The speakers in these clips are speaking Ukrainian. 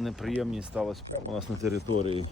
неприємність сталася у нас на території.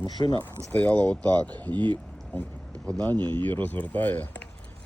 Машина стояла отак, і попадання її розвертає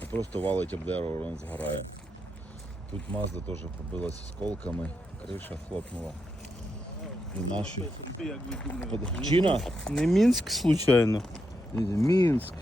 і просто валить об дерево, вона згорає. Тут Мазда теж побилася осколками, криша хлопнула. І наші. Подовчина? Не Мінськ, случайно. Мінськ.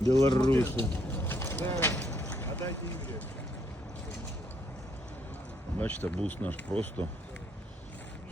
Білоруси. Бачите, бус наш просто.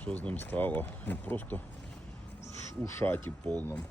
Що з ним стало? Він просто в ш- у шаті повному.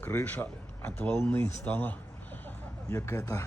Криша від волни стала як это.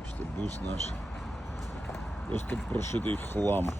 Бачите, бус наш просто прошитий в хлам.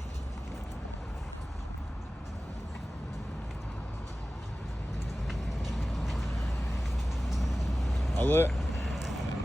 Але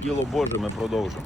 діло Боже ми продовжимо.